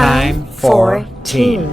Time for Teens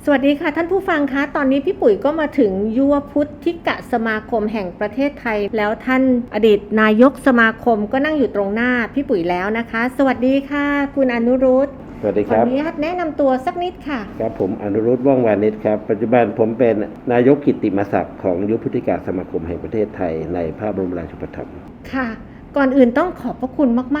สวัสดีค่ะท่านผู้ฟังคะ ตอนนี้พี่ปุ๋ยก็มาถึงยุวพุทธิกะสมาคมแห่งประเทศไทย แล้วท่านอดีตนายกสมาคมก็นั่งอยู่ตรงหน้าพี่ปุ๋ยแล้วนะคะ สวัสดีค่ะ คุณอนุรุตสวัสดีขคอรับอนุญาตแนะนำตัวสักนิดค่ะ ครับผมอนุรุตว่องวานิชครับ ปัจจุบันผมเป็นนายกกิตติมศักดิ์ของยุวพุทธิกาสมาคมแห่งประเทศไทยในพระบรมราชูปถัมภ์ค่ะ ก่อนอื่นต้องขอบพระคุณม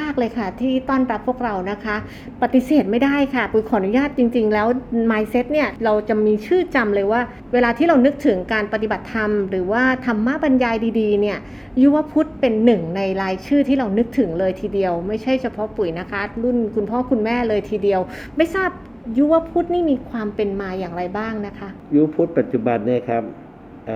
าก ๆ เลยค่ะ ที่ต้อนรับพวกเรานะคะ ปฏิเสธไม่ได้ค่ะปุ๋ยขออนุญาตจริง ๆ แล้ว mindset เนี่ยเราจะมีชื่อจำเลยว่า เวลาที่เรานึกถึงการปฏิบัติธรรม หรือว่าธรรมะบรรยายดีๆ เนี่ยยุวพุทธเป็นหนึ่งในรายชื่อที่เรานึกถึงเลยทีเดียว ไม่ใช่เฉพาะปุ๋ยนะคะ รุ่นคุณพ่อคุณแม่เลยทีเดียว ไม่ทราบยุวพุทธนี่มีความเป็นมาอย่างไรบ้างนะคะ ยุวพุทธปัจจุบันเนี่ยครับ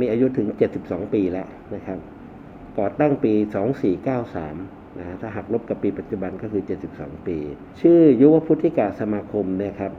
มีอายุถึง 72 ปีแล้วนะครับ ก่อตั้งปี 2493นะฮะถ้าหักลบกับปีปัจจุบันก็คือ 72 ปี ชื่อยุวพุทธิกาสมาคมเนี่ยครับ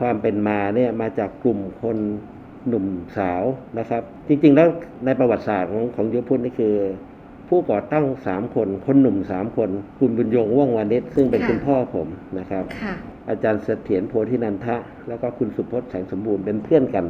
ความเป็นมาเนี่ยมาจากกลุ่มคนหนุ่มสาวนะครับ จริง ๆ แล้วในประวัติศาสตร์ของของยุวพุทธนี่คือ ผู้ก่อตั้ง3คน คนหนุ่ม3คน คุณบุญยงว่องวานิชซึ่งเป็นค่ะคุณพ่อผมนะครับค่ะอาจารย์เสถียรโพธินันทะ แล้วก็คุณสุพจน์แสงสมบูรณ์เป็นเพื่อนกัน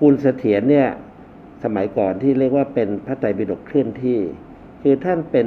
คุณเสถียรเนี่ยสมัยก่อนที่เรียกว่าเป็นพระไตรปิฎกเคลื่อนที่ คือท่านเป็น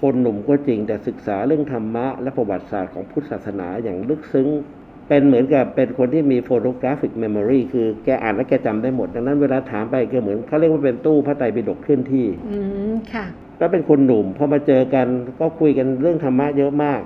คนหนุ่มก็จริง แต่ศึกษาเรื่องธรรมะ และประวัติศาสตร์ของพุทธศาสนาอย่างลึกซึ้ง เป็นเหมือนกับเป็นคนที่มีโฟโตกราฟิกเมมโมรีคือแกอ่านแล้วแกจำได้หมด ดังนั้นเวลาถามไปก็เหมือนเขาเรียกว่าเป็นตู้พระไตรปิฎกเคลื่อนที่ อืมค่ะแล้วเป็นคนหนุ่มพอมาเจอกันก็คุยกันเรื่องธรรมะเยอะมาก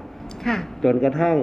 ค่ะ จนกระทั่ง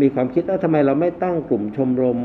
มีความคิดว่าทำไมเราไม่ตั้งกลุ่มชมรม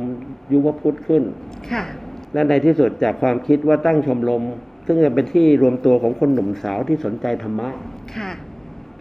ยุวพุทธขึ้น ค่ะ และในที่สุดจากความคิดว่าตั้งชมรม ซึ่งจะเป็นที่รวมตัวของคนหนุ่มสาวที่สนใจธรรมะค่ะ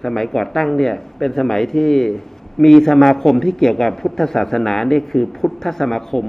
สมัยก่อตั้งเนี่ย เป็นสมัยที่มีสมาคมที่เกี่ยวกับพุทธศาสนานี่คือพุทธสมาคม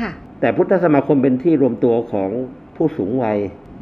ค่ะ แต่พุทธสมาคมเป็นที่รวมตัวของผู้สูงวัย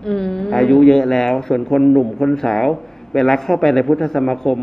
อืมอายุเยอะแล้ว ส่วนคนหนุ่มคนสาว เวลาเข้าไปในพุทธสมาคม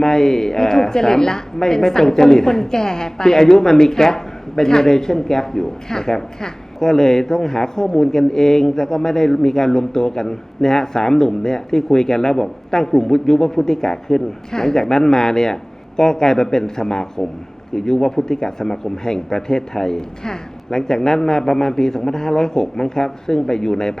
ไม่เอ่ไม่อถูกจริตละสามไม่เป็นไม่ตสัรงงคจมริตคนแก่ไปคืออายุมันมีแกลค่ะเป็นค่ะ generation gap อยู่ค่ะนะครับค่ะ ก็เลยต้องหาข้อมูลกันเอง แล้วก็ไม่ได้มีการรวมตัวกันนะฮะสามหนุ่มเนี่ยที่คุยกันแล้วบอกตั้งกลุ่มยุวพุทธิกาขึ้นค่ะหลังจากนั้นมาเนี่ยก็กลายมาเป็นสมาคม คือยุวพุทธิกาสมาคมแห่งประเทศไทยค่ะหลังจากนั้นมาประมาณปี 2506 มั้งครับ ซึ่งไปอยู่ในพ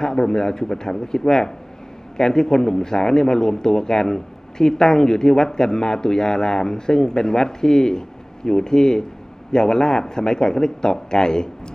ระบรมราชูปถัมภ์ก็คิดว่า การที่คนหนุ่มสาวเนี่ยมารวมตัวกัน ที่ตั้งอยู่ที่วัดกันมาตุยาราม ซึ่งเป็นวัดที่อยู่ที่ เยาวราชสมัยก่อนเขาเรียกตอกไก่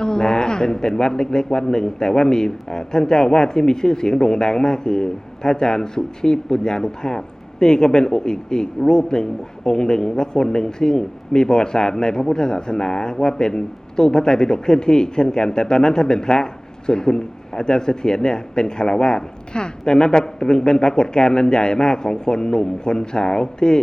อ๋อนะฮะค่ะเป็นเป็นวัดเล็ก ๆ วัดหนึ่ง แต่ว่ามีอ่าท่านเจ้าอาวาดที่มีชื่อเสียงโด่งดังมากคือ พระอาจารย์สุชีพปุญญานุภาพ นี่ก็เป็นอีกอีกรูปหนึ่งองค์หนึ่งและคนหนึ่งซึ่งมีประวัติศาสตร์ในพระพุทธศาสนาว่าเป็นตู้พระไตรปิฎกเคลื่อนที่เช่นกัน แต่ตอนนั้นท่านเป็นพระ ส่วนคุณอาจารย์เสถียรเนี่ยเป็นคารวาสค่ะดังนั้นปรากเป็นเป็นปรากฏการณ์อันใหญ่มากของคนหนุ่มคนสาวที่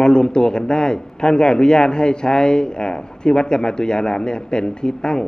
มารวมตัวกันได้ ท่านก็อนุญาตให้ใช้อ่าที่วัดกรรมาตุยารามเนี่ยเป็นที่ตั้ง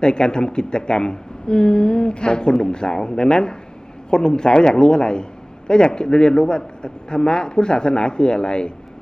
ในการทำกิจกรรมอืมขค่ะองคนหนุ่มสาว ดังนั้น คนหนุ่มสาวอยากรู้อะไร ก็อยากเรียนรู้ว่าธรรมะพุทธศาสนาคืออะไร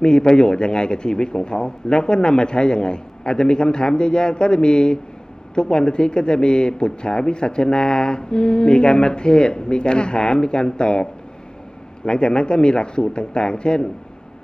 มีประโยชน์ยังไงกับชีวิตของเขา แล้วก็นำมาใช้ยังไง อาจจะมีคำถามเยอะแยะก็จะมี ทุกวันอาทิตย์ก็จะมีปุจฉาวิสัชนาอืมีการมาเทศน์มีการค่ะถาม มีการตอบ หลังจากนั้นก็มีหลักสูตรต่างๆ เช่น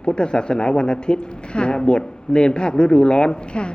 พุทธศาสนาวันอาทิตย์ค่ะนะฮะบวชเนนภาคฤดูร้อนค่ะ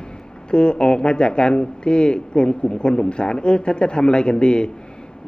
คือออกมาจากการที่กลุ่มกลุ่มคนหนุ่มสาวเออท่านจะทำอะไรกันดี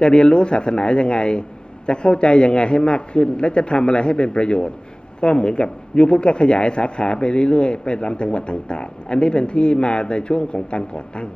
จะเรียนรู้ศาสนายังไง จะเข้าใจยังไงให้มากขึ้น และจะทำอะไรให้เป็นประโยชน์ ก็เหมือนกับยูพุทธก็ขยายสาขาไปเรื่อยๆ ไปตามจังหวัดต่าง ๆ อันนี้เป็นที่มาในช่วงของการก่อตั้ง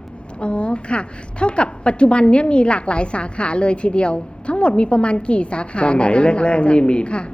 อ๋อค่ะ เท่ากับปัจจุบันเนี้ยมีหลากหลายสาขาเลยทีเดียว ทั้งหมดมีประมาณกี่สาขาสมัยะคะแรกหลังๆจานี่มีค่ะ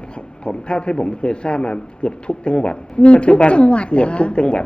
ผมเท่าที่ผมเคยทราบมาเกือบทุกจังหวัดมีปัจจุบันทุกจังหวัดเหรอเกือบทุกจังหวัด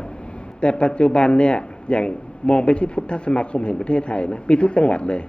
แต่ปัจจุบันเนี่ยอย่างมองไปที่พุทธสมาคมแห่งประเทศไทยนะมีทุกจังหวัดเลย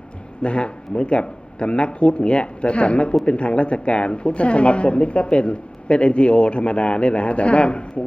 นะฮะเหมือนกับสำนักพุทธอย่างเงี้ยแต่ค่ะสำนักพุทธเป็นทางราชการ พุทธใช่สมาคมนี่ก็เป็นเป็น NGO ธรรมดาเนี่ยแหละฮะแต่ค่ะว่า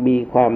มีความ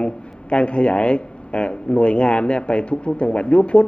การขยายเอ่อหน่วยงานเนี่ยไปทุกๆ จังหวัดยุคพุทธ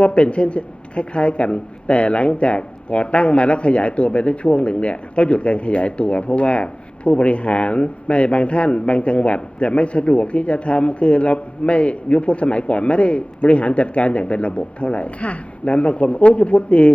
ก็เป็นเช่นคล้าย ๆกัน แต่หลังจากก่อตั้งมาแล้วขยายตัวไปได้ช่วงหนึ่งเนี่ยก็หยุดการขยายตัว เพราะว่าผู้บริหารในบางท่านบางจังหวัดจะไม่สะดวกที่จะทำคือเราไม่ยุคพุทธสมัยก่อนไม่ได้บริหารจัดการอย่างเป็นระบบเท่าไหร่ค่ะนั้นบางคนโอ้ยุคพุทธดี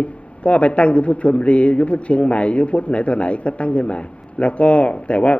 ก็ไปตั้งยุคพุทธชลบุรียุคพุทธเชียงใหม่ยุคพุทธไหนต่อไหนก็ตั้งขึ้นมา แล้วก็แต่ว่า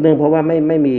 เนื่องเพราะว่าไม่ไม่มี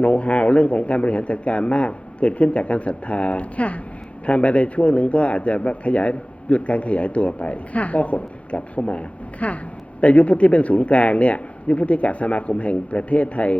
โน้ตฮาวเรื่องของการบริหารจัดการมาก เกิดขึ้นจากการศรัทธาค่ะ ทำไปในช่วงหนึ่งก็อาจจะขยายหยุดการขยายตัวไปค่ะก็หดกลับเข้ามาค่ะแต่ยุคพุทธที่เป็นศูนย์กลางเนี่ยยุคพุทธิกาสมาคมแห่งประเทศไทย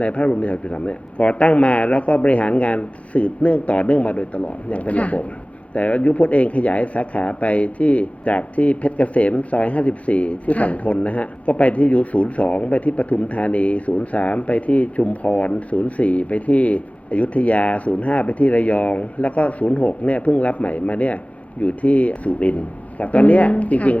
ในพระบรมราชูปถัมภ์เนี่ยก่อตั้งมาแล้วก็บริหารงานสืบเนื่องต่อเนื่องมาโดยตลอดอย่างเป็นค่ะระบบ แต่ว่ายุคพุทธเองขยายสาขาไปที่จากที่เพชรเกษมซอย 54 ที่ฝั่งทนนะฮะ ก็ไปที่ยู02 ไปที่ปทุมธานี 03 ไปที่ชุมพร 04 ไปที่อยุธยา 05 ไปที่ระยอง แล้วก็ 06 เนี่ยเพิ่งรับใหม่มาเนี่ยอยู่ที่สุรินทร์ครับตอนเนี้ยอืมจริงค่ะ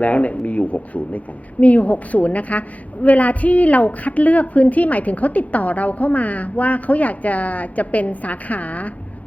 ๆแล้วเนี่ยมีอยู่ 60ด้วยกัน มีอยู่ 60 นะคะ เวลาที่เราคัดเลือกพื้นที่หมายถึงเขาติดต่อเราเข้ามา ว่าเขาอยากจะจะเป็นสาขา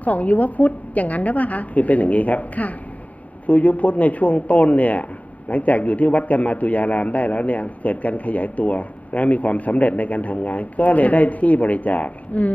ของยุวพุทธอย่างนั้นหรือเปล่าคะคือเป็นอย่างนี้ครับค่ะคือยุคพุทธในช่วงต้นเนี่ย หลังจากอยู่ที่วัดกรรมาตุยารามได้แล้วเนี่ยเกิดการขยายตัว และมีความสำเร็จในการทำงาน ก็เลยค่ะได้ที่บริจาคอื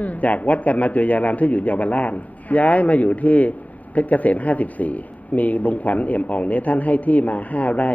มจากวัดกรรมาตุยารามที่อยู่เยาวราชย้ายมาอยู่ที่เพชรเกษม54 มีลุงขวัญเอี่ยมอ่องเนี่ยท่านให้ที่มา 5 ไร่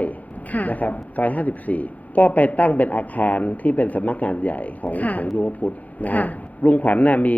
ค่ะนะครับซอย54 ก็ไปตั้งเป็นอาคารที่เป็นสำนักงานใหญ่ของค่ะของยุวพุทธนะค่ะฮะลุงขวัญน่ะมี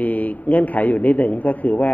มีเงื่อนไขอยู่นิดหนึ่งก็คือว่า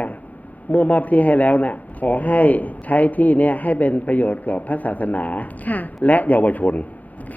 เมื่อมอบที่ให้แล้วน่ะขอให้ใช้ที่เนี่ยให้เป็นประโยชน์กับพระศาสนาค่ะและเยาวชน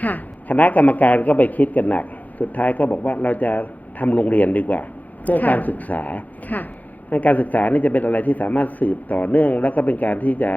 ค่ะคณะกรรมการก็ไปคิดกันหนัก สุดท้ายก็บอกว่าเราจะทำโรงเรียนดีกว่า เพื่อค่ะการศึกษาค่ะในการศึกษานี่จะเป็นอะไรที่สามารถสืบต่อเนื่อง แล้วก็เป็นการที่จะ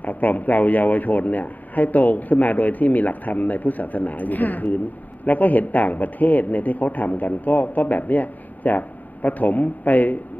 เอ่อกล่อมเกลาเยาวชนเนี่ย ให้โตขึ้นมาโดยที่มีหลักธรรมในพุทธศาสนาอยู่บนค่ะพื้น แล้วก็เห็นต่างประเทศเนี่ยที่เขาทำกันก็ก็แบบเนี้ยจาก ประถมไป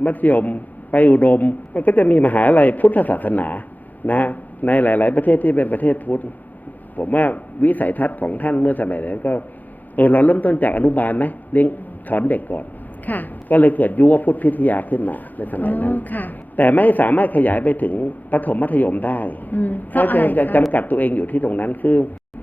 มัธยม ไปอุดม มันก็จะมีมหาลัยพุทธศาสนานะในหลาย ๆ ประเทศที่เป็นประเทศพุทธ ผมว่าวิสัยทัศน์ของท่านเมื่อสมัยนั้นก็เออเราเริ่มต้นจากอนุบาลไหมเลี้ยงสอนเด็กก่อนค่ะก็เลยเกิดยุวพุทธพิทยาขึ้นมาในสอ๋มัยนั้อนค่ะแต่ไม่สามารถขยายไปถึงประถมมัธยมได้อืมเพเพราะราะอะไรจะคะจำกัดตัวเองอยู่ที่ตรงนั้นคือ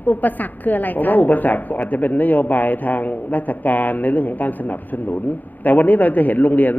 อุปสรรคคืออะไรเพราะคะว่าอุปสรรคก็อาจจะเป็นนโยบายทางราชการในเรื่องของการสนับสนุน แต่วันนี้เราจะเห็นโรงเรียน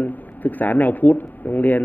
ศึกษาแนวพุทธโรงเรียน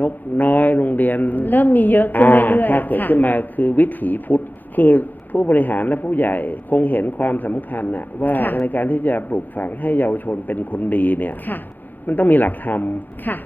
นกน้อยโรงเรียน เริ่มมีเยอะขึ้นอ่าเรื่อยๆถ้าเกิดค่ะขึ้นมาคือวิถีพุทธคือผู้บริหารและผู้ใหญ่คงเห็นความสำคัญน่ะว่าค่ะในการที่จะปลูกฝังให้เยาวชนเป็นคนดีเนี่ยค่ะมันต้องมีหลักธรรมค่ะ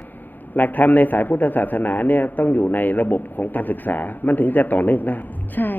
หลักธรรมในสายพุทธศาสนาเนี่ยต้องอยู่ในระบบของการศึกษา มันถึงจะต่อเนื่องได้ ใช่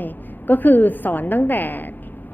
ก็คือสอนตั้งแต่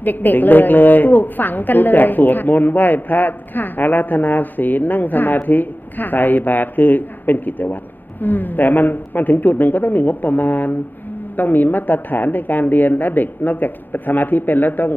เด็กๆเด็เลกยๆเลยปลูกฝังกันรู้เลยจักสวดค่ะมนต์ไหว้พระค่ะอาราธนาศีลนั่งสมาธิค่ะใส่บาตรคือเป็นกิจวัตรอืมแต่มันมันถึงจุดหนึ่งก็ต้องมีงบประมาณ ต้องมีมาตรฐานในการเรียนและเด็กนอกจากสมาธิเป็นแล้วต้อง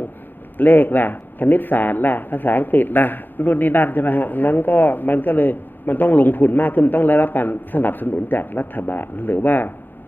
เลขล่ะ คณิตศาสตร์ล่ะ ภาษาอังกฤษล่ะ รุ่นนี้นั่นใช่ไหมฮะ นั้นก็มันก็เลยมันต้องลงทุนมากขึ้นต้องได้รับการสนับสนุนจากรัฐบาลหรือว่า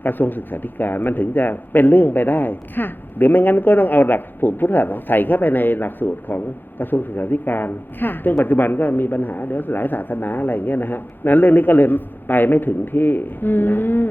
กระทรวงศึกษาธิการมันถึงจะเป็นเรื่องไปได้ค่ะหรือไม่งั้นก็ต้องเอาหลักสูตรพุทธศาสนาใส่เข้าไปในหลักสูตรของกระทรวงศึกษาธิการค่ะซึ่งปัจจุบันก็มีปัญหาเดี๋ยวหลายศาสนาอะไรอย่างเงี้ยนะฮะนั้นเรื่องนี้ก็เลยไปไม่ถึงที่อืนะม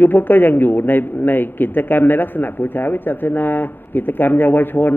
ยุคพุทธก็ยังอยู่ในในกิจกรรมในลักษณะบูชาวิจัสนากิจกรรมเยาวชน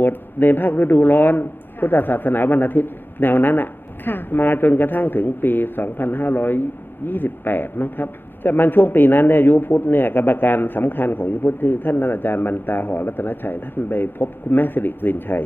บทในภาคฤดูร้อน พุทธศาสนาวันอาทิตย์แนวนั้นอะค่ะ มาจนกระทั่งถึงปี 2528 นะครับ จะมันช่วงปีนั้นเนี่ยยุคพุทธเนี่ยกรรมการสำคัญของยุคพุทธคือท่านอาจารย์บรรตาหอรัตนชัยท่านไปพบคุณแม่สิริกลินชัย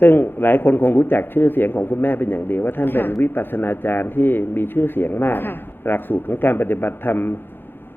ซึ่งหลายคนคงรู้จักชื่อเสียงของคุณแม่เป็นอย่างดีว่าท่านเป็นค่ะวิปัสสนาจารย์ที่มีชื่อเสียงมากค่ะหลักสูตรของการปฏิบัติธรรม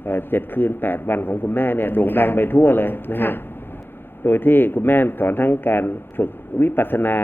เอ่อเจ็ดคืนแปดวันของคุณแม่เนี่ยโด่งดังไปทั่วเลยนะค่ะฮะโดยที่คุณแม่สอนทั้งการฝึกวิปัสสนา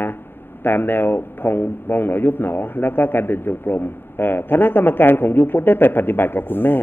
ตามแนวพองบองหนอยุบหนอ แล้วก็การเดินจงกรมเอ่อคณะกรรมการของยุคพุทธได้ไปปฏิบัติกับคุณแม่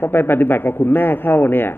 ก็ไปปฏิบัติกับคุณแม่เข้าเนี่ย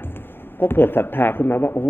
ก็เกิดศรัทธาขึ้นมาว่า โอ้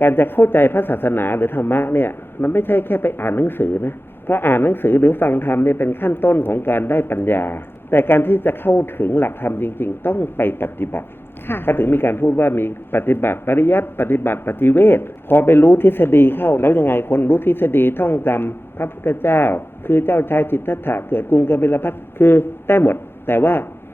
การจะเข้าใจพระศาสนาหรือธรรมะเนี่ย มันไม่ใช่แค่ไปอ่านหนังสือนะเพราะอ่านหนังสือหรือฟังธรรมเนี่ยเป็นขั้นต้นของการได้ปัญญา แต่การที่จะเข้าถึงหลักธรรมจริง ๆ ต้องไปปฏิบัติค่ะ ก็ถึงมีการพูดว่ามีปฏิบัติปริยัติปฏิบัติปฏิเวทพอไปรู้ทฤษฎีเข้าแล้วยังไงคนรู้ทฤษฎีท่องจำพระพุทธเจ้า คือเจ้าชายสิทธัตถะเกิดกรุงกบิลพัทคือได้หมด แต่ว่า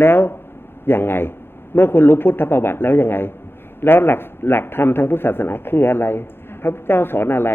แล้วยังไง เมื่อคุณรู้พุทธประวัติแล้วยังไง แล้วหลักหลักธรรมทางพุทธศาสนาคืออะไร พระพุทธเจ้าสอนอะไร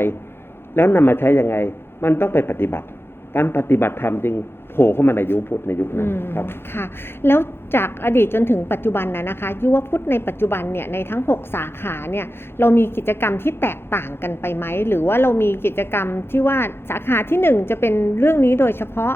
แล้วนำมาใช้ยังไง มันต้องไปปฏิบัติ การปฏิบัติธรรมจึง โผล่เข้ามาในยุคพุทธในยุคอืนั้นมครับค่ะ แล้วจากอดีตจนถึงปัจจุบันนะนะคะ ยุวพุทธในปัจจุบันเนี่ยในทั้ง 6 สาขาเนี่ยเรามีกิจกรรมที่แตกต่างกันไปไหม หรือว่าเรามีกิจกรรมที่ว่าสาขาที่ 1 จะเป็นเรื่องนี้โดยเฉพาะ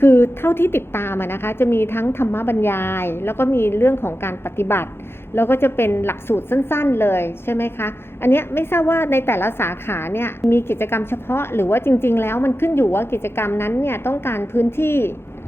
คือเท่าที่ติดตามอะนะคะ จะมีทั้งธรรมบรรยาย แล้วก็มีเรื่องของการปฏิบัติ แล้วก็จะเป็นหลักสูตรสั้น ๆ เลยใช่ไหมคะ อันเนี้ยไม่ทราบว่าในแต่ละสาขาเนี่ยมีกิจกรรมเฉพาะ หรือว่าจริง ๆ แล้วมันขึ้นอยู่ว่ากิจกรรมนั้นเนี่ยต้องการพื้นที่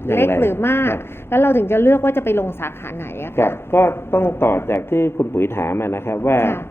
อย่างไรเล็กหรือมากครับแล้วเราถึงจะเลือกว่าจะไปลงสาขาไหนอะครับก็ต้องต่อจากที่คุณปุ๋ยถามอะนะครับว่าค่ะ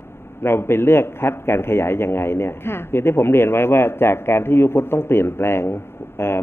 เราไปเลือกคัดการขยายยังไงเนี่ยค่ะคือที่ผมเรียนไว้ว่าจากการที่ยุคพุทธต้องเปลี่ยนแปลงเอ่อ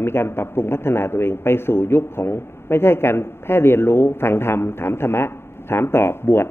มีการปรับปรุงพัฒนาตัวเองไปสู่ยุคของไม่ใช่การแค่เรียนรู้ฟังธรรมถามธรรมะถามตอบบวช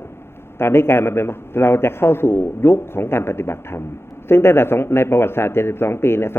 ตอนนี้กลายมาเป็นว่าเราจะเข้าสู่ยุคของการปฏิบัติธรรม ซึ่งตั้งแต่สองในประวัติศาสตร์ 72 ปีเนี่ย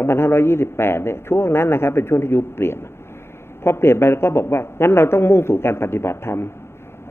2528 เนี่ยช่วงนั้นนะครับเป็นช่วงที่ยุคเปลี่ยนพอเปลี่ยนไปแล้วก็บอกว่างั้นเราต้องมุ่งสู่การปฏิบัติธรรม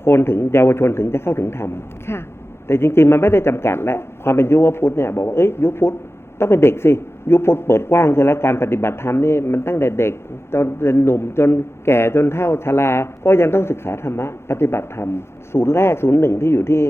คนถึงเยาวชนถึงจะเข้าถึงธรรมค่ะแต่จริง ๆ มันไม่ได้จำกัดและความเป็นยุวพุทธเนี่ยบอกว่าเอ้ยยุวพุทธต้องเป็นเด็กสิ ยุพุทธเปิดกว้างคือแล้วการปฏิบัติธรรมนี่มันตั้งแต่เด็กจนเป็นหนุ่มจนแก่จนเฒ่าชราก็ยังต้องศึกษาธรรมะปฏิบัติธรรม ศูนย์แรกศูนย์หนึ่งที่อยู่ที่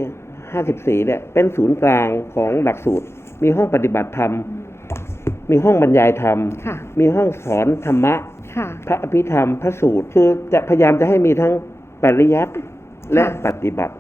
54 เนี่ย เป็นศูนย์กลางของหลักสูตร มีห้องปฏิบัติธรรม มีห้องบรรยายธรรม มีห้องสอนธรรมะะพระอภิธรรมพระสูตรคือจะพยายามจะให้มีทั้งปริยัติและปฏิบัติ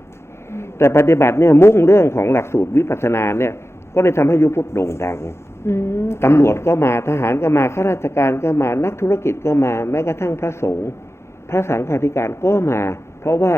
แต่ปฏิบัติเนี่ยมุ่งเรื่องของหลักสูตรวิปัสสนาเนี่ยก็เลยทำให้ยุพุทธโด่งดัง ตำรวจก็มาทหารก็มาข้าราชการก็มานักธุรกิจก็มา แม้กระทั่งพระสงฆ์พระสังฆาธิการก็มา เพราะว่า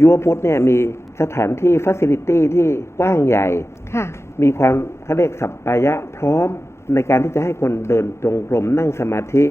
ยุวพุทธเนี่ยมีสถานที่ฟัซิลิตี้ที่กว้างใหญ่ค่ะมีความเขาเรียกสัปปายะพร้อมในการที่จะให้คนเดินจงกรมนั่งสมาธิ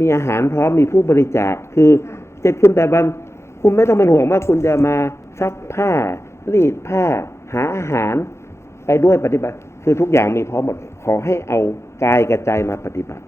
มีอาหารพร้อมมีผู้บริจาคคือเจ็ดขึ้นแต่วันคุณไม่ต้องเป็นห่วงว่าคุณจะมาซักผ้า รีดผ้าหาอาหาร ไปด้วยปฏิบัติ คือทุกอย่างมีพร้อมหมด ขอให้เอากายกระใจมาปฏิบัติ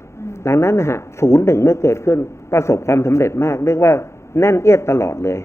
ดังนั้นนะฮะศูนย์หนึ่งเมื่อเกิดขึ้นประสบความสำเร็จมาก เรียกว่าแน่นเอียดตลอดเลย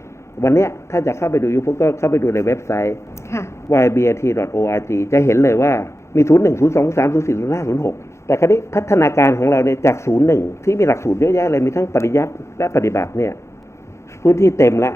วันเนี้ยถ้าจะเข้าไปดูยูทูบก็เข้าไปดูในเว็บไซต์ค่ะ ybat.org จะเห็นเลยว่ามี0 1 0 2 3 0 4 0 5 0 6แต่คราวนี้พัฒนาการของเราเนี่ยจาก0 1ที่มีหลักสูตรเยอะแยะเลยมีทั้งปริยัติและปฏิบัติเนี่ยพื้นที่เต็มละ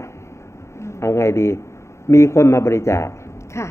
เอาไงดี มีคนมาบริจาคค่ะ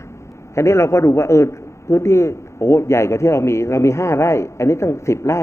คราวนี้เราก็ดูว่าเออ พื้นที่โอ้ใหญ่กว่าที่เรามี เรามีห้าไร่ อันนี้ตั้งสิบไร่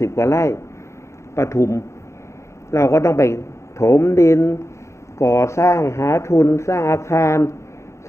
สิบกว่าไร่ปทุม เราก็ต้องไปถมดิน ก่อสร้างหาทุน สร้างอาคาร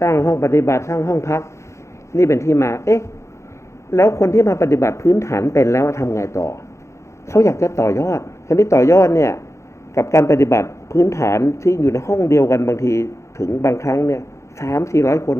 สร้างห้องปฏิบัติสร้างห้องพัก นี่เป็นที่มา เอ๊ะ แล้วคนที่มาปฏิบัติพื้นฐานเป็นแล้วทำไงต่อ เขาอยากจะต่อยอดคราวนี้ต่อยอดเนี่ย กับการปฏิบัติพื้นฐานที่อยู่ในห้องเดียวกันบางทีถึงบางครั้งเนี่ยสามสี่ร้อยคน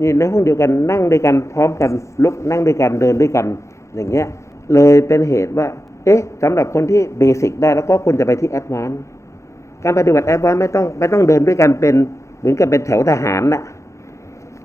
นี่ในห้องเดียวกันนั่งด้วยกันพร้อมกันลุกนั่งด้วยกันเดินด้วยกัน อย่างเงี้ยเลยเป็นเหตุว่า เอ๊ะสำหรับคนที่เบสิกได้แล้วก็ควรจะไปที่แอดวานซ์การปฏิบัติแอดวานซ์ไม่ต้องไม่ต้องเดินด้วยกันเป็นเหมือนกับเป็นแถวทหารน่ะ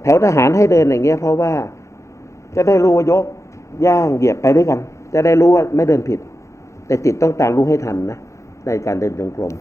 แถวทหารให้เดินอย่างเงี้ยเพราะว่าจะได้รู้ว่ายกย่างเหยียบไปด้วยกัน จะได้รู้ว่าไม่เดินผิด แต่จิตต้องตามรู้ให้ทันนะในการเดินจงกรม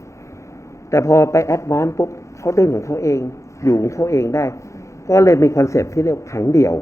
แต่พอไปแอดวานซ์ปุ๊บเขาเดินของเขาเอง อยู่ของเขาเองได้ ก็เลยมีคอนเซปต์ที่เรียกขังเดี่ยว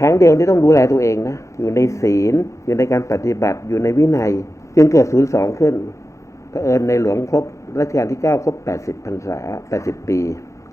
ขังเดี่ยวที่ต้องดูแลตัวเองนะอยู่ในศีล อยู่ในการปฏิบัติอยู่ในวินัย จึงเกิดศูนย์สองขึ้นเผอิญในหลวงครบรัชกาลที่ 9 ครบ 80พรรษา 80 ปี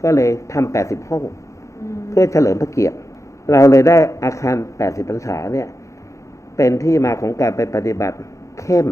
ก็เลยทำ80 ห้อง เพื่อเฉลิมพระเกียรติ เราเลยได้อาคาร 80พรรษาเนี่ย เป็นที่มาของการไปปฏิบัติเข้ม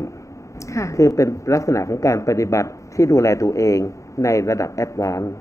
ค่ะคือเป็นลักษณะของการปฏิบัติที่ดูแลตัวเองในระดับแอดวานซ์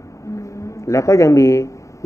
แล้วก็ยังมี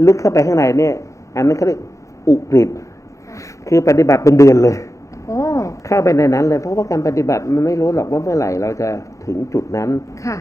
ลึกเข้าไปข้างในเนี่ย อันนั้นเขาเรียกอุกฤษคือปฏิบัติเป็นเดือนเลยโอ้เข้าไปในนั้นเลยเพราะว่าการปฏิบัติมันไม่รู้หรอกว่าเมื่อไหร่เราจะถึงจุดนั้นค่ะ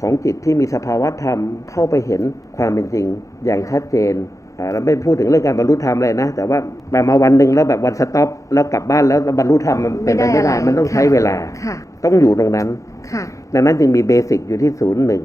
ของจิตที่มีสภาวะธรรมเข้าไปเห็นความเป็นจริงอย่างชัดเจนอ่าเราไม่พูดถึงเรื่องการบรรลุธรรมเลยนะ แต่ว่าแบบมาวันหนึ่งแล้วแบบวันสต็อปแล้วกลับบ้านแล้วบรรลุธรรมมันเป็นไปไม่ได้อะไรมันต้องใช้เวลาค่ะต้องอยู่ตรงนั้นค่ะดังนั้นจึงมีเบสิกอยู่ที่ศูนย์หนึ่ง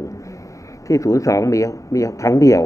ที่ศูนย์สองมีมีครั้งเดียว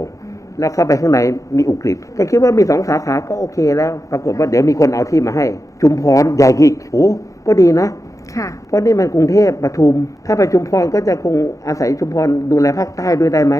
แล้วเข้าไปข้างในมีอุกฤษก็คิดว่ามีสองสาขาก็โอเคแล้ว ปรากฏว่าเดี๋ยวมีคนเอาที่มาให้ ชุมพรใหญ่อีกโอ้ก็ดีนะค่ะเพราะนี่มันกรุงเทพปทุม ถ้าไปชุมพรก็จะคงอาศัยชุมพรดูแลภาคใต้ด้วยได้ไหม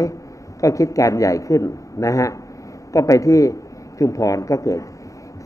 ก็คิดการใหญ่ขึ้นนะฮะ ก็ไปที่ชุมพรก็เกิด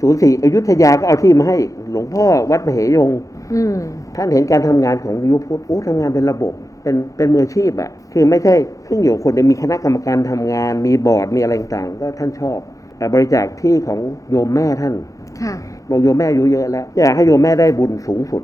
ศูนย์สี่อยุธยาก็เอาที่มาให้ หลวงพ่อวัดมเหยงอืมท่านเห็นการทำงานของยุพุทธโอ้ทำงานเป็นระบบ เป็นเป็นมืออาชีพอะคือไม่ใช่เพิ่งอยู่คนเดียวมีคณะกรรมการทำงาน มีบอร์ดมีอะไรต่างๆก็ท่านชอบแต่บริจาคที่ของโยมแม่ท่านค่ะบอกโยมแม่อายุเยอะแล้วอยากให้โยมแม่ได้บุญสูงสุด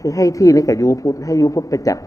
คือให้ที่นี้กับยูพุทธให้ยูพุทธไปจัด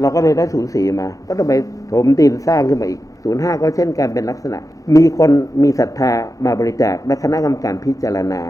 เราก็เลยได้ศูนย์สี่มา ก็ต้องไปถมดินสร้างขึ้นมาอีกศูนย์ห้าก็เช่นกันเป็นลักษณะ มีคนมีศรัทธามาบริจาคและคณะกรรมการพิจารณา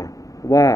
ว่า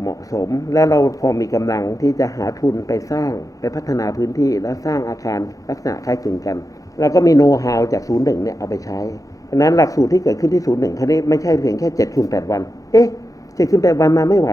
เหมาะสม แล้วเราพอมีกำลังที่จะหาทุนไปสร้างไปพัฒนาพื้นที่แล้วสร้างอาคารลักษณะคล้ายคลึงกันเราก็มีโน้ตฮาวจากศูนย์หนึ่งเนี่ยเอาไปใช้ดังนั้นหลักสูตรที่เกิดขึ้นที่ศูนย์หนึ่งคราวนี้ไม่ใช่เพียงแค่เจ็ดคืนแปดวัน เอ๊ะเจ็ดคืนแปดวันมาไม่ไหว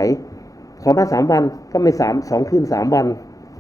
ขอมาสามวันก็ไม่สามสองคืนสามวัน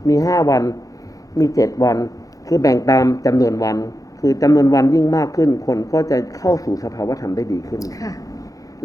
มีห้าวัน มีเจ็ดวัน คือแบ่งตามจำนวนวัน คือจำนวนวันยิ่งมากขึ้น คนก็จะเข้าสู่สภาวะธรรมได้ดีขึ้นค่ะ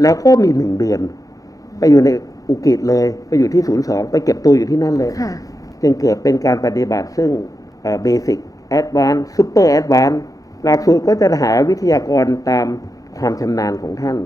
แล้วก็มีหนึ่งเดือน ไปอยู่ใน อุกิจเลย ไปอยู่ที่ศูนย์สองไปเก็บตัวอยู่ที่นั่นเลยค่ะจึงเกิดเป็นการปฏิบัติซึ่งเบสิกแอดวานซ์ซูเปอร์แอดวานซ์หลักสูตรก็จะหาวิทยากรตามความชำนาญของท่าน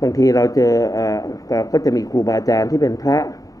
บางทีเราเจอเอ่อก็ก็จะมีครูบาอาจารย์ที่เป็นพระ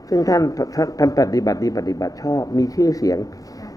ซึ่งท่านท่านท่านปฏิบัติดีปฏิบัติชอบ มีชื่อเสียง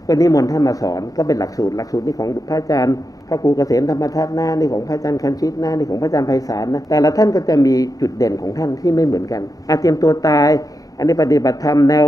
ก็นิมนต์ท่านมาสอนก็เป็นหลักสูตรหลักสูตรนี่ของพระอาจารย์พระครูเกษมธรรมทัศน์หน้านี่ของพระอาจารย์คันชิตหน้านี่ของพระอาจารย์ไพศาลนะแต่ละท่านก็จะมีจุดเด่นของท่านที่ไม่เหมือนกันอาเตรียมตัวตาย อันนี้ปฏิบัติธรรมแนว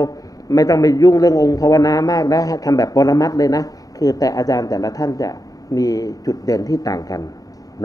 ไม่ต้องไปยุ่งเรื่ององค์ภาวนามากนะฮะทำแบบปรมัตถ์เลยนะ คือแต่อาจารย์แต่ละท่านจะมีจุดเด่นที่ต่างกัน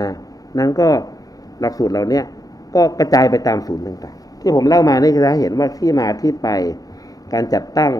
นะนั้นก็หลักสูตรเราเนี้ยก็กระจายไปตามศูนย์ต่างๆที่ผมเล่ามานี่จะเห็นว่าที่มาที่ไปการจัดตั้ง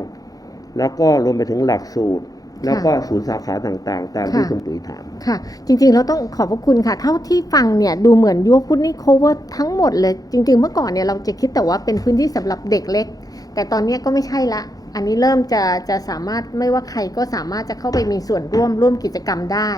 แล้วก็รวมไปถึงหลักสูตร แล้วก็ศูนย์สาขาต่างๆ ตามที่ค่ะคุณปุ๋ยถาม ค่ะ จริงๆเราต้องขอบพระคุณค่ะ เท่าที่ฟังเนี่ยดูเหมือนยุวพุทธนี่ cover ทั้งหมดเลย จริง ๆ เมื่อก่อนเนี่ยเราจะคิดแต่ว่าเป็นพื้นที่สำหรับเด็กเล็ก แต่ตอนเนี้ยก็ไม่ใช่ละอันนี้เริ่มจะจะสามารถไม่ว่าใครก็สามารถจะเข้าไปมีส่วนร่วมร่วมกิจกรรมได้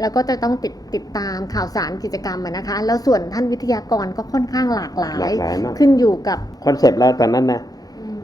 แล้วก็จะต้องติดติดตามข่าวสารกิจกรรมอะนะคะ แล้วส่วนท่านวิทยากรก็ค่อนข้างหลากหลาหลายกหลายมากขึ้นอยู่กับคอนเซปต์เราตอนนั้นนะ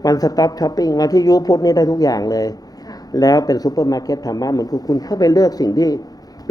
วันสต็อปช้อปปิ้งมาที่ยูพุทธนี่ได้ทุกอย่างเลย แล้วเป็นซูเปอร์มาร์เก็ตธรรมะเหมือนคือคุณเข้าไปเลือกสิ่งที่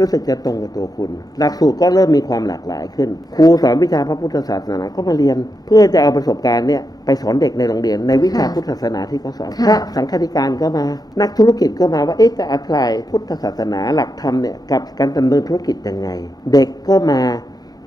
รู้สึกจะตรงกับตัวคุณ หลักสูตรก็เริ่มมีความหลากหลายขึ้น ครูสอนวิชาพระพุทธศาสนาก็มาเรียน เพื่อจะเอาประสบการณ์เนี่ยไปสอนเด็กในโรงเรียน ในวิชาค่ะพุทธศาสนาที่เขาสอนค่ะพระสังฆาธิการก็มา นักธุรกิจก็มาว่าเอ๊ะจะอัพพลายพุทธศาสนาหลักธรรมเนี่ยกับการดำเนินธุรกิจยังไง เด็กก็มา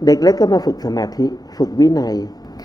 เด็กเล็กก็มาฝึกสมาธิ ฝึกวินัย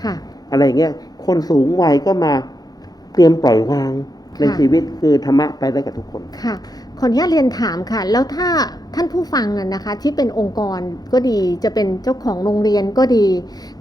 ค่ะอะไรเงี้ยคนสูงวัยก็มา เตรียมปล่อยวางในค่ะชีวิตคือธรรมะไปได้กับทุกคนค่ะขออนุญาตเรียนถามค่ะ แล้วถ้าท่านผู้ฟังอะนะคะ ที่เป็นองค์กรก็ดีจะเป็นเจ้าของโรงเรียนก็ดี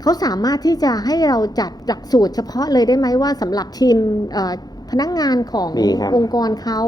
เขาสามารถที่จะให้เราจัดหลักสูตรเฉพาะเลยได้ไหมว่าสำหรับทีมเอ่อพนักงานของมีครับองค์กรเขา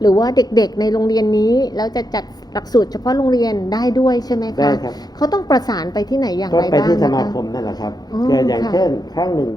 หรือว่าเด็กๆในโรงเรียนนี้แล้วจะจัดหลักสูตรเฉพาะโรงเรียนได้ด้วยใช่ไหมได้คะครับเขาต้องประสานไปที่ไหนอย่างก็ไรไปบ้างที่สนะมาคะคมนั่นแหละครับอ๋อแต่อย่างค่ะเช่นครั้งหนึ่ง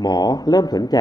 หมอเริ่มสนใจ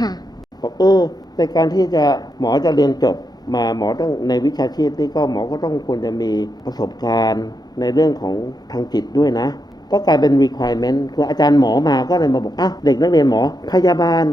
ค่ะ บอกเออในการที่จะหมอจะเรียนจบมาหมอต้องในวิชาชีพที่ก็หมอก็ต้องควรจะมีประสบการณ์ในเรื่องของทางจิตด้วยนะ ก็กลายเป็น requirement คืออาจารย์หมอมาก็เลยมาบอกอะเด็กนักเรียนหมอพยาบาล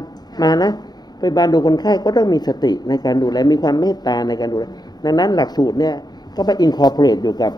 มานะไปบาลดูคนไข้ก็ต้องมีสติในการดูแลมีความเมตตาในการดูแลดังนั้นหลักสูตรเนี่ยก็ไป incorporate อยู่กับ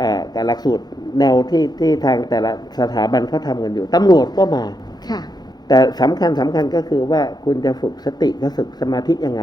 อ่าการหลักสูตรแนวที่ที่ทางแต่ละสถาบันเขาทำกันอยู่ตำรวจก็มาค่ะ แต่สำคัญสำคัญก็คือว่าคุณจะฝึกสติและฝึกสมาธิยังไง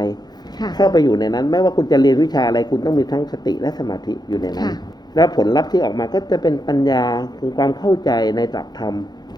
ค่ะเข้าไปอยู่ในนั้น ไม่ว่าคุณจะเรียนวิชาอะไรคุณต้องมีทั้งสติและสมาธิอยู่ในนั้นค่ะแล้วผลลัพธ์ที่ออกมาก็จะเป็นปัญญาคือความเข้าใจในหลักธรรม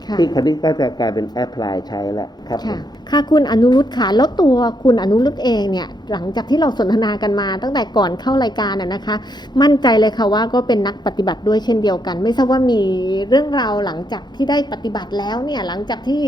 ค่ะที่คณิตก็จะกลายเป็นแอพพลายใช้แล้วครับผค่ะมค่ะคุณอนุรุตค่ะแล้วตัวคุณอนุรุตเองเนี่ยหลังจากที่เราสนทนากันมาตั้งแต่ก่อนเข้ารายการน่ะนะคะ มั่นใจเลยค่ะว่าก็เป็นนักปฏิบัติด้วยเช่นเดียวกัน ไม่ทราบว่ามีเรื่องราวหลังจากที่ได้ปฏิบัติแล้วเนี่ยหลังจากที่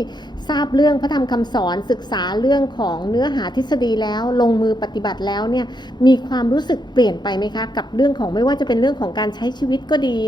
ทราบเรื่องพระธรรมคำสอนศึกษาเรื่องของเนื้อหาทฤษฎีแล้วลงมือปฏิบัติแล้วเนี่ยมีความรู้สึกเปลี่ยนไปไหมคะ กับเรื่องของไม่ว่าจะเป็นเรื่องของการใช้ชีวิตก็ดี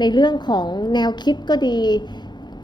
ในเรื่องของแนวคิดก็ดี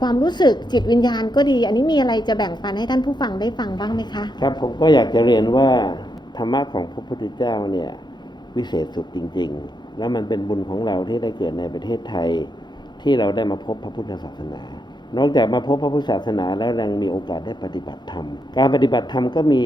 ความรู้สึกจิตวิญญาณก็ดี อันนี้มีอะไรจะแบ่งปันให้ท่านผู้ฟังได้ฟังบ้างไหมคะครับผมก็อยากจะเรียนว่าธรรมะของพระพุทธเจ้าเนี่ยวิเศษสุดจริง ๆ แล้วมันเป็นบุญของเราที่ได้เกิดในประเทศไทย ที่เราได้มาพบพระพุทธศาสนา นอกจากมาพบพระพุทธศาสนาแล้วยังมีโอกาสได้ปฏิบัติธรรม การปฏิบัติธรรมก็มี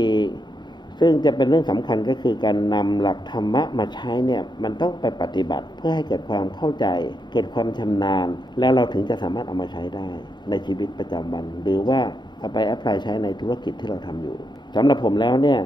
ซึ่งจะเป็นเรื่องสำคัญก็คือการนำหลักธรรมะมาใช้เนี่ยมันต้องไปปฏิบัติเพื่อให้เกิดความเข้าใจ เกิดความชำนาญ แล้วเราถึงจะสามารถเอามาใช้ได้ในชีวิตประจำวัน หรือว่าเอาไปแอพพลายใช้ในธุรกิจที่เราทำอยู่สำหรับผมแล้วเนี่ย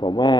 ผมว่า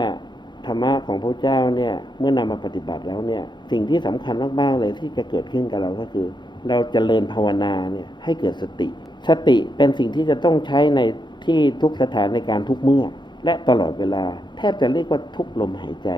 ธรรมะของพระเจ้าเนี่ยเมื่อนำมาปฏิบัติแล้วเนี่ยสิ่งที่สำคัญมากๆเลยที่จะเกิดขึ้นกับเราก็คือ เราจเจริญภาวนาเนี่ยให้เกิดสติ สติเป็นสิ่งที่จะต้องใช้ในที่ทุกสถานในการทุกเมื่อ และตลอดเวลา แทบจะเรียกว่าทุกลมหายใจ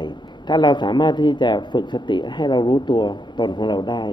ถ้าเราสามารถที่จะฝึกสติให้เรารู้ตัวตนของเราได้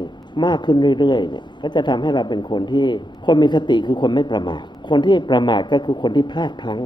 มากขึ้นเรื่อยๆเนี่ยก็จะทำให้เราเป็นคนที่คนมีสติคือคนไม่ประมาทคนที่ประมาทก็คือคนที่พลาดพลั้ง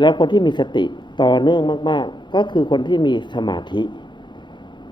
แล้วคนที่มีสติต่อเนื่องมากๆ ก็คือคนที่มีสมาธิ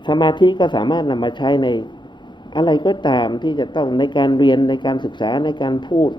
สมาธิก็สามารถนำมาใช้ในอะไรก็ตามที่จะต้องในการเรียนในการศึกษาในการพูด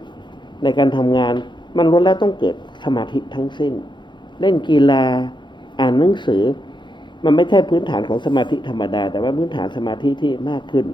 ในการทำงาน มันล้วนแล้วต้องเกิดสมาธิทั้งสิ้น เล่นกีฬาอ่านหนังสือ มันไม่ใช่พื้นฐานของสมาธิธรรมดา แต่ว่าพื้นฐานสมาธิที่มากขึ้น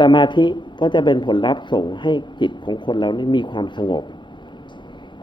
สมาธิก็จะเป็นผลลัพธ์ส่งให้จิตของคนเรานี่มีความสงบ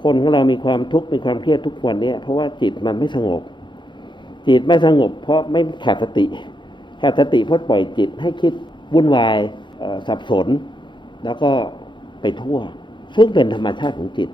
คนของเรามีความทุกข์มีความเครียดทุกวันเนี้เพราะว่าจิตมันไม่สงบ จิตไม่สงบ เพราะไม่ขาดสติขาดสติเพราะปล่อยจิตให้คิดวุ่นวายสับสน แล้วก็ไปทั่ว ซึ่งเป็นธรรมชาติของจิต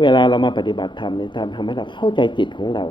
เวลาเรามาปฏิบัติธรรมในยทำทำให้เราเข้าใจจิตของเรา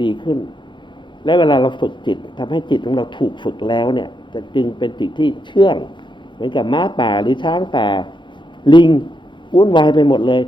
ดีขึ้น และเวลาเราฝึกจิตทำให้จิตของเราถูกฝึกแล้วเนี่ยจะจึงเป็นจิตที่เชื่อง เหมือนกับม้าป่าหรือช้างป่า ลิงวุ่นวายไปหมดเลย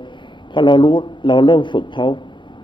พอเรารู้เราเริ่มฝึกเขา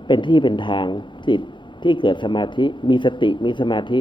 เป็นที่เป็นทางจิตที่เกิดสมาธิมีสติมีสมาธิ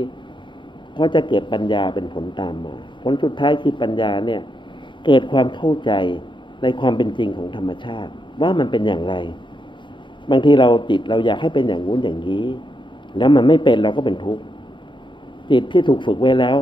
ก็จะเกิดปัญญาเป็นผลตามมา ผลสุดท้ายคือปัญญาเนี่ยเกิดความเข้าใจ ในความเป็นจริงของธรรมชาติ ว่ามันเป็นอย่างไร บางทีเราจิตเราอยากให้เป็นอย่างงู้นอย่างนี้ แล้วมันไม่เป็นเราก็เป็นทุกข์จิตที่ถูกฝึกไว้แล้ว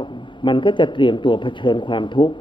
มันก็จะเตรียมตัวเผชิญความทุกข์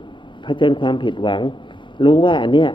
เผชิญความผิดหวัง รู้ว่าอันเนี้ย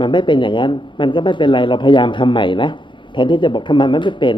มันไม่เป็นอย่างนั้น มันก็ไม่เป็นไรเราพยายามทำใหม่นะแทนที่จะบอกทำไมมันไม่เป็น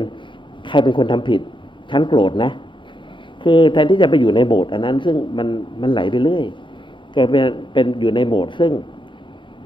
ใครเป็นคนทำผิดฉันโกรธนะ คือแทนที่จะไปอยู่ในโหมดอันนั้น ซึ่งมันมันไหลไปเรื่อยเกิดเป็นเป็นอยู่ในโหมดซึ่ง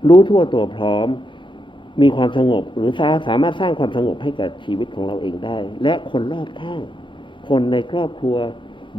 รู้ทั่วตัวพร้อม มีความสงบ หรือสาสามารถสร้างความสงบให้กับชีวิตของเราเองได้ และคนรอบข้าง คนในครอบครัว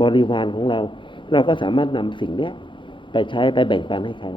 บริวารของเรา เราก็สามารถนำสิ่งเนี้ยไปใช้ไปแบ่งปันให้เขา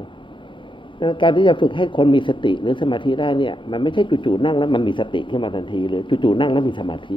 การที่จะฝึกให้คนมีสติหรือสมาธิได้เนี่ย มันไม่ใช่จู่ๆนั่งแล้วมันมีสติขึ้นมาทันที หรือจู่ๆนั่งแล้วมีสมาธิ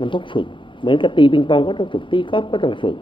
มันต้องฝึก เหมือนกับตีปิงปองก็ต้องฝึกตีกอล์ฟก็ต้องฝึก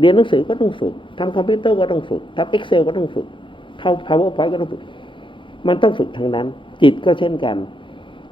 เรียนหนังสือก็ต้องฝึกทำคอมพิวเตอร์ก็ต้องฝึกทำเอ็กเซลก็ต้องฝึกเข้า powerpoint ก็ต้องฝึก มันต้องฝึกทั้งนั้น จิตก็เช่นกัน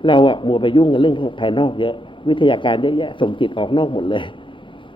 เราอะมัวไปยุ่งกับเรื่องภายนอกเยอะ วิทยาการเยอะแยะส่งจิตออกนอกหมดเลย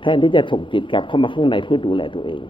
แทนที่จะส่งจิตกลับเข้ามาข้างในเพื่อดูแลตัวเอง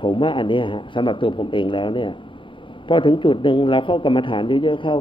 ผมว่าอันนี้ฮะสำหรับตัวผมเองแล้วเนี่ย พอถึงจุดหนึ่งเราเข้ากรรมฐานเยอะๆเข้า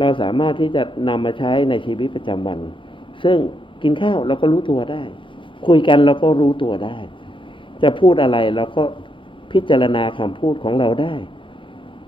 เราสามารถที่จะนำมาใช้ในชีวิตประจำวัน ซึ่งกินข้าวเราก็รู้ตัวได้ คุยกันเราก็รู้ตัวได้ จะพูดอะไรเราก็พิจารณาคำพูดของเราได้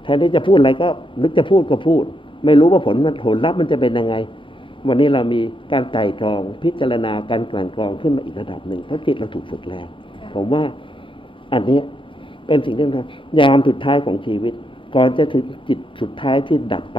แทนที่จะพูดอะไรก็นึกจะพูดก็พูด ไม่รู้ว่าผลมันผลลัพธ์มันจะเป็นยังไง วันนี้เรามีการไต่ตรองพิจารณาการกลั่นกรองขึ้นมาอีกระดับหนึ่งเพราะจิตเราถูกฝึกแล้ว ผมว่าอันนี้เป็นสิ่งที่สำคัญยามสุดท้ายของชีวิต ก่อนจะถึงจิตสุดท้ายที่ดับไป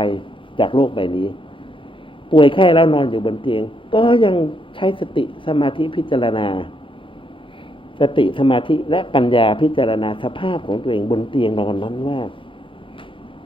จากโลกใบนี้ ป่วยแค่แล้วนอนอยู่บนเตียง ก็ยังใช้สติสมาธิพิจารณา สติสมาธิและปัญญาพิจารณาสภาพของตัวเองบนเตียงนอนนั้นว่า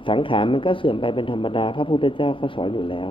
สังขารมันก็เสื่อมไปเป็นธรรมดา พระพุทธเจ้าก็สอนอยู่แล้ว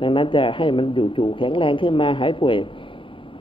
ดังนั้นจะให้มันอยู่จู่แข็งแรงขึ้นมาหายป่วย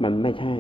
มันไม่ใช่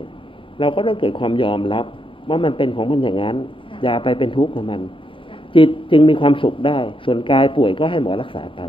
เราก็ต้องเกิดความยอมรับ ว่ามันเป็นของมันอย่างนั้น อย่าไปเป็นทุกข์กับมัน จิตจึงมีความสุขได้ ส่วนกายป่วยก็ให้หมอรักษาไป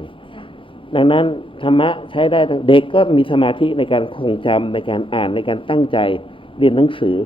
ดังนั้นธรรมะใช้ได้ทั้งเด็กก็มีสมาธิในการคงจำในการอ่านในการตั้งใจเรียนหนังสือ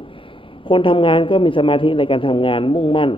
คนทำงานก็มีสมาธิในการทำงานมุ่งมั่น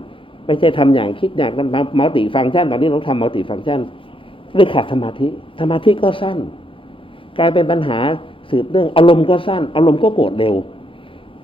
ไม่ใช่ทำอย่างคิดอย่างทำมัลติฟังก์ชันตอนนี้เราทำมัลติฟังก์ชันเลยขาดสมาธิสมาธิก็สั้น กลายเป็นปัญหาสืบเรื่องอารมณ์ก็สั้น อารมณ์ก็โกรธเร็ว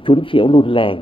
ฉุนเฉียวรุนแรง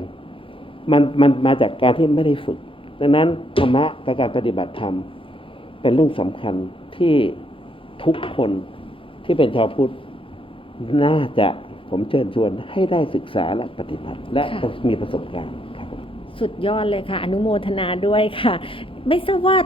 มันมันมาจากการที่ไม่ได้ฝึก ดังนั้นธรรมะกับการปฏิบัติธรรม เป็นเรื่องสำคัญที่ทุกคนที่เป็นชาวพุทธน่าจะผมเชิญชวนให้ได้ศึกษาและปฏิบัติและค่ะต้องมีประสบการณ์ครับผม สุดยอดเลยค่ะ อนุโมทนาด้วยค่ะ ไม่ทราบว่า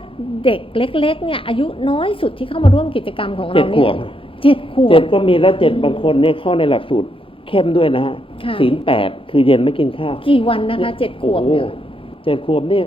เด็กเล็ก ๆ เนี่ย อายุน้อยสุดที่เข้ามาร่วมกิจกรรมของเจ็เราดขเนี่วยบเจ็ดขวเจ็บดก็มีแล้วเจ็ดบางคนเนี่ยเข้าในหลักสูตรเข้มด้วยนะฮะค่ะ ศีลแปดคือเย็นไม่กินข้าวกี่วันนะคะเจ็ดขวบเนี่ย โอ้โหเจ็ดขวบนี่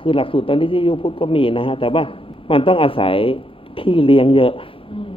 คือหลักสูตรตอนนี้ที่ยุพุทธก็มีนะฮะแต่ว่ามันต้องอาศัยพี่เลี้ยงเยอะ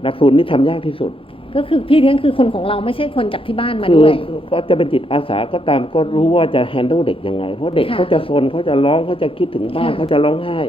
หลักสูตรนี้ทำยากที่สุด ก็คือพี่เลี้ยงคือคนของเราไม่ใช่คนจากที่บ้านมาคืด้วยก็จะเป็นจิตอาสาก็ตามก็รู้ว่าจะแฮนด์ลเด็กยังไง เพราะเด็กค่ะเขาจะซนเขาจะร้องเขาจะคิดถึงบ้านค่ะ เขาจะร้องไห้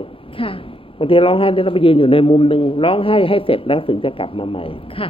ค่ะ บางทีร้องไห้เนี่ยเราไปยืนอยู่ในมุมหนึ่งร้องไห้ให้เสร็จแล้วถึงจะกลับมาใหม่ ค่ะ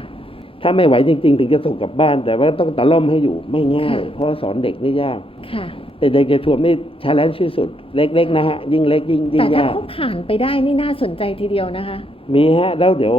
ถ้าไม่ไหวจริง ๆ ถึงจะส่งกลับบ้าน แต่ว่าต้องตะล่อมให้อยู่ไม่ง่าย ค่ะ เพราะว่าสอนเด็กนี่ยากค่ะ แต่เด็กจะชวนนี่ชาเลนจ์ที่สุด เล็กๆนะฮะยิ่งเล็กยิ่งยิ่แต่งถ้ายาก เขาผ่านไปได้นี่น่าสนใจทีเดียวนะคะ มีฮะ แล้วเดี๋ยว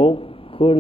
คุณ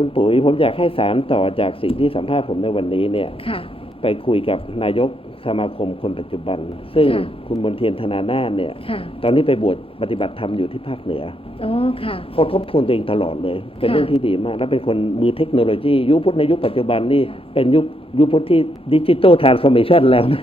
คุณปุ๋ยผมอยากให้สารต่อจากสิ่งที่สัมภาษณ์ผมในวันนี้เนี่ยค่ะไปคุยกับนายกสมาคมคนปัจจุบัน ซึ่งค่ะคุณบนเทียนธนานาถเนี่ยค่ะตอนนี้ไปบวชปฏิบัติธรรมอยู่ที่ภาคเหนืออ๋อค่ะเขาทบทวนตัวเองตลอดเลย เป็นค่ะเรื่องที่ดีมาก และเป็นคนมือเทคโนโลยี ยุคพุทธในยุคปัจจุบันนี่เป็นยุคยุคพุทธที่ดิจิ t a ลทรานส์ฟอร์เมชันแล้วนะ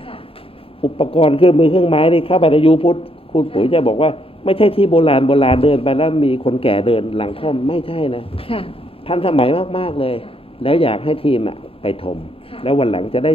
อุปกรณ์เครื่องมือเครื่องไม้นี่เข้าไปในยุคพุทธคุณปุ๋ยจะบอกว่า ไม่ใช่ที่โบราณโบราณเดินไปแล้วมีคนแก่เดินหลังค่อมไม่ใช่นะค่ะ ทันสมัยมากๆเลย แล้วอยากให้ทีมอะไปทมค่ะแล้ววันหลังจะได้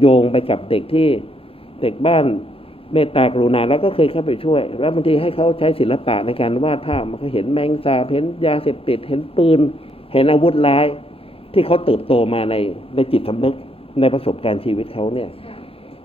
โยงไปกับเด็กที่เด็กบ้านเมตตากรุณาแล้วก็เคยเข้าไปช่วย แล้วบางทีให้เขาใช้ศิลปะในการวาดภาพมันก็เห็นแมงสาบเห็นยาเสพติดเห็นปืน เห็นอาวุธร้าย ที่เขาเติบโตมาในในจิตสำนึกในประสบการณ์ชีวิตเขาเนี่ย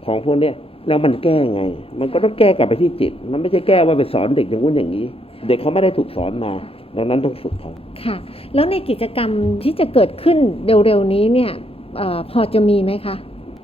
ของพวกเนี้ย แล้วมันแก้ไง มันก็ต้องแก้กลับไปที่จิต มันไม่ใช่แก้ว่าไปสอนเด็กอย่างนู้นอย่างนี้ เด็กเขาไม่ได้ถูกสอนมาดังนั้นต้องฝึกเขาค่ะ แล้วในกิจกรรมที่จะเกิดขึ้นเร็วๆนี้เนี่ยเออพอจะมีไหมคะ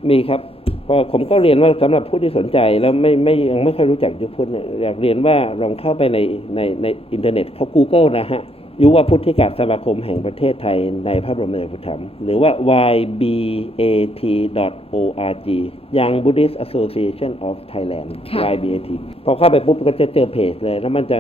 มีครับพอผมก็เรียนว่าสำหรับผู้ที่สนใจแล้วไม่ไม่ยังไม่ค่อยรู้จักยุคพุทธเนี่ยอยากเรียนว่าลองเข้าไปในในในอินเทอร์เน็ตเขา Google นะฮะ ยุวพุทธิกาสมาคมแห่งประเทศไทยในพระบรมราชูปถัมภ์หรือว่า ybat.org Young Buddhist Association of Thailand ค่ะ YBAT พอเข้าไปปุ๊บก็จะเจอเพจเลย แล้วมันจะ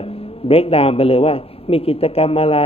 break down ไปเลยว่า มีกิจกรรมอะไร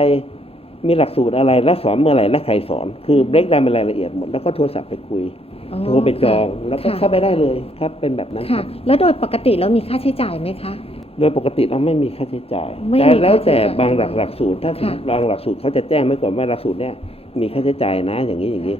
มีหลักสูตรอะไร และสอนเมื่อไหร่ และใครสอน คือ break down เป็นรายละเอียดหมด แล้วก็โทรศัพท์ไปคุยอ๋อโทรไปจอง แล้วก็ค่ะเข้าไปได้เลยครับ เป็นแบบนั้นคค่ะรับ แล้วโดยปกติแล้วมีค่าใช้จ่ายไหมคะ โดยปกติเราไม่มีค่าใช้จ่ายไม่แต่มีแล้วแต่ค่าใช้จ่ายบางหลักหลักสูตร ถ้าค่ะบางหลักสูตรเขาจะแจ้งไว้ก่อนว่าหลักสูตรเนี่ยมีค่าใช้จ่ายนะ อย่างนี้อย่างนี้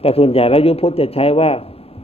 แต่ส่วนใหญ่แล้วยุคพุทธจะใช้ว่า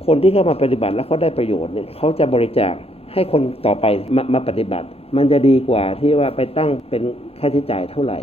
คนที่เข้ามาปฏิบัติแล้วเขาได้ประโยชน์เนี่ยเขาจะบริจาคให้คนต่อไปมามาปฏิบัติ มันจะดีกว่าที่ว่าไปตั้งเป็นค่าใช้จ่ายเท่าไหร่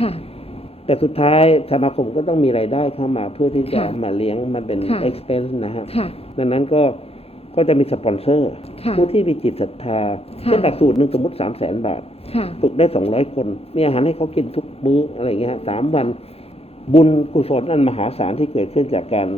ค่ะแต่สุดท้ายสมาคมก็ต้องมีรายได้เข้ามาเพื่อที่จะค่ะมาเลี้ยงมันเป็นค่ะ expense นะฮะค่ะดังนั้นก็ ก็จะมีสปอนเซอร์ ค่ะผู้ที่มีจิตศรัทธาค่ะ เช่นหลักสูตรหนึ่งสมมติสามแสนบาท ค่ะ ฝึกได้สองร้อยคน มีอาหารให้เขากินทุกมื้ออะไรอย่างเงี้ยฮะสามวัน บุญกุศลอันมหาศาลที่เกิดขึ้นจากการ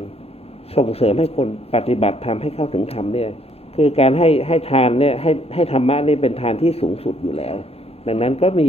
ส่งเสริมให้คนปฏิบัติธรรมให้เข้าถึงธรรมเนี่ย คือการให้ให้ทานเนี่ยให้ให้ธรรมะนี่เป็นทานที่สูงสุดอยู่แล้ว ดังนั้นก็มี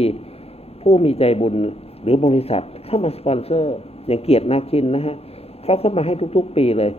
ผู้มีใจบุญหรือบริษัทเข้ามาสปอนเซอร์ อย่างเกียรตินาคินนะฮะเขาเข้ามาให้ทุกๆปีเลย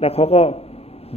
แล้วเขาก็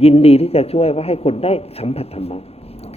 ยินดีที่จะช่วยว่าให้คนได้สัมผัสธรรมะ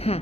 ค่ะ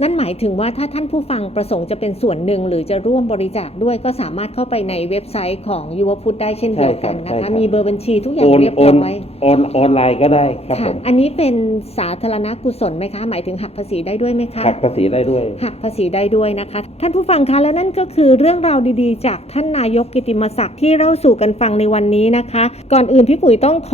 นั่นหมายถึงว่าถ้าท่านผู้ฟังประสงค์จะเป็นส่วนหนึ่งหรือจะร่วมบริจาคด้วยก็สามารถเข้าไปในเว็บไซต์ของยุวพุทธได้เช่นเดียวกันนะใช่ครัคะบมีเบอร์บัญชีทุกอย่าโองนเรียบโอนร้อยออนออนไลน์ก็ได้ครับค่ะผมอันนี้เป็นสาธารณกุศลไหมคะ หมายถึงหักภาษีได้ด้วยไหมคะหักภาษีได้ด้วยหักภาษีได้ด้วยนะคะ ท่านผู้ฟังคะแล้วนั่นก็คือเรื่องราวดีๆ จากท่านนายกกิติมศักดิ์ที่เล่าสู่กันฟังในวันนี้นะคะ ก่อนอื่นพี่ปุ๋ยต้องข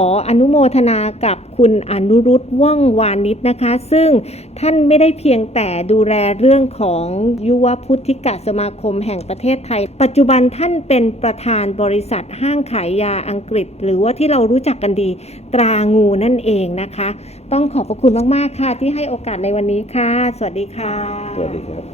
ออนุโมทนากับคุณอนุรุตว่องวานิชนะคะ ซึ่งท่านไม่ได้เพียงแต่ดูแลเรื่องของยุวพุทธิกสมาคมแห่งประเทศไทย ปัจจุบันท่านเป็นประธานบริษัทห้างขายยาอังกฤษ หรือว่าที่เรารู้จักกันดีตรางูนั่นเองนะคะ ต้องขอบพระคุณมากๆค่ะ ที่ให้โอกาสในวันนี้ค่ะ สวัสดีค่ะ สวัสดีครับ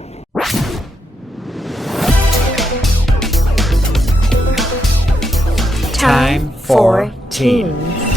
Time for teens.